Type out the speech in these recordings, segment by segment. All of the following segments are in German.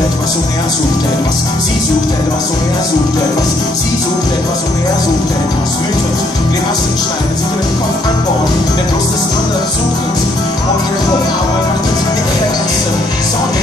etwas und er sucht etwas. Sie sucht etwas und er sucht etwas. Sie sucht etwas und er sucht etwas. Mythos, Grimassen schneiden, sich in den Kopf anbauen, denn bloß das andere suchen. Und ihre Hocharbeit macht es mit der Klasse. Sorge,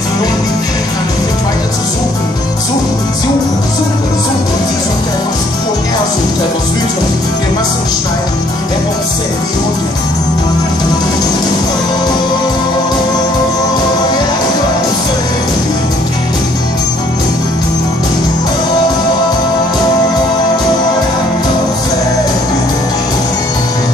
sie nur die an, sich weiter zu suchen. Suchen, suchen, suchen, suchen. Sie sucht etwas und er sucht etwas. Mythos,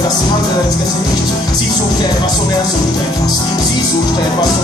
das andere ins Gesicht. Sie sucht etwas und er sucht etwas. Sie sucht etwas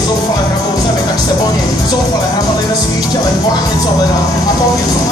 So voller hrabou zemi, tak se oni zoufale hrabali ve svých tělech, ona něco hledala a to něco hledala.